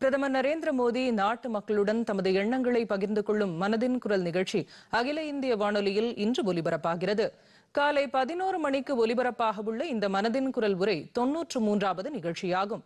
பிரதமர் நரேந்திர மோடி நாட்டு மக்களுடன் தமது எண்ணங்களை பகிர்ந்து கொள்ளும் மனதின் குரல் நிகழ்ச்சி அகில இந்திய வானொலியில் இன்று ஒலிபரப்பாகிறது. காலை பதினோரு மணிக்கு ஒலிபரப்பாகவுள்ள இந்த மனதின் குரல் உரை தொன்னூற்று மூன்றாவது நிகழ்ச்சியாகும்.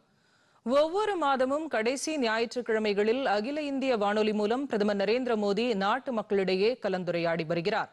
ஒவ்வொரு மாதமும் கடைசி ஞாயிற்றுக்கிழமைகளில் அகில இந்திய வானொலி மூலம் பிரதமர் நரேந்திர மோடி நாட்டு மக்களிடையே கலந்துரையாடி வருகிறார்.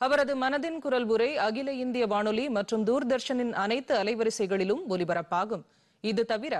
அவரது மனதின் குரல் உரை அகில இந்திய வானொலி மற்றும் தூர்தர்ஷனின் அனைத்து அலைவரிசைகளிலும் ஒலிபரப்பாகும். இது தவிர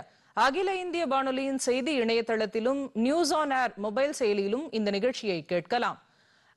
அகில இந்திய வானொலியின் செய்தி இணையதளத்திலும் நியூஸ் ஆன் ஏர் மொபைல் செயலியிலும் இந்த நிகழ்ச்சியை கேட்கலாம்.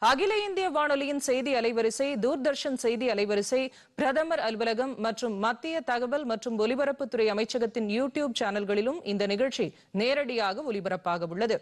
அகில இந்திய வானொலியின் செய்தி அலைவரிசை தூர்தர்ஷன் செய்தி அலைவரிசை பிரதமர் அலுவலகம் மற்றும் மத்திய தகவல் மற்றும் ஒலிபரப்புத்துறை அமைச்சகத்தின் யூடியூப் சேனல்களிலும் இந்த நிகழ்ச்சி நேரடியாக ஒலிபரப்பாக உள்ளது.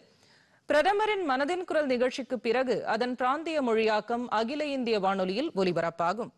பிரதமரின் மனதின் குரல் நிகழ்ச்சிக்கு பிறகு அதன் பிராந்திய மொழியாக்கம் அகில இந்திய வானொலியில் ஒலிபரப்பாகும்.